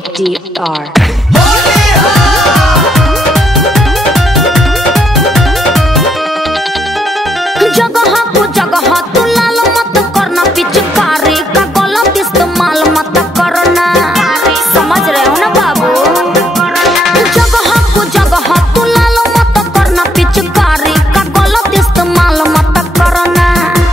big deep star.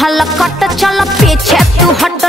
हलकट चल पीछे तू हट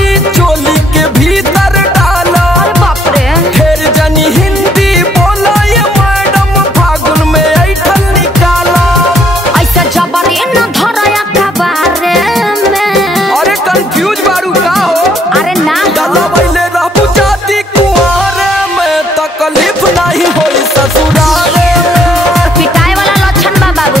तकलीफ़ नहीं होई ससुराल। में पिटाई वाला लक्षण बा बाबू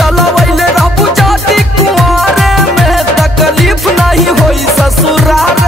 डलवैले रहबू जाति कुंवारे में तकलीफ़ नहीं होई ससुराल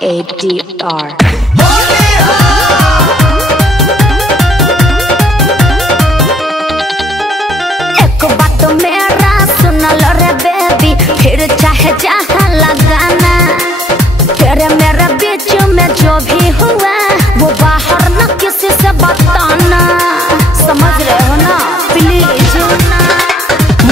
ADR.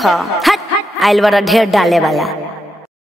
रखा। हट आइल बड़ा ढेर डाले वाला।